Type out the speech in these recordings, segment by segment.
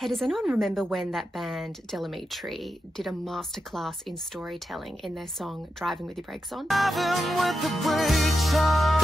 Hey, does anyone remember when that band Del Amitri did a masterclass in storytelling in their song Driving with Your Brakes On? Driving with the brakes on.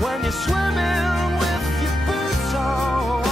When you're swimming with your boots on.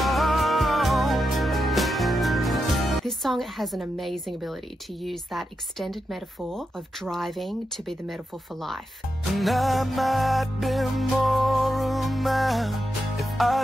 This song has an amazing ability to use that extended metaphor of driving to be the metaphor for life.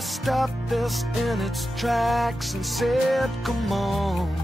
Stopped this in its tracks and said, Come on,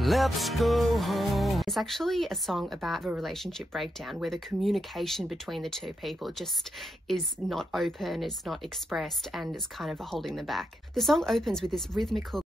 let's go home. It's actually a song about a relationship breakdown where the communication between the two people just is not open, is not expressed, and is kind of holding them back. The song opens with this rhythmical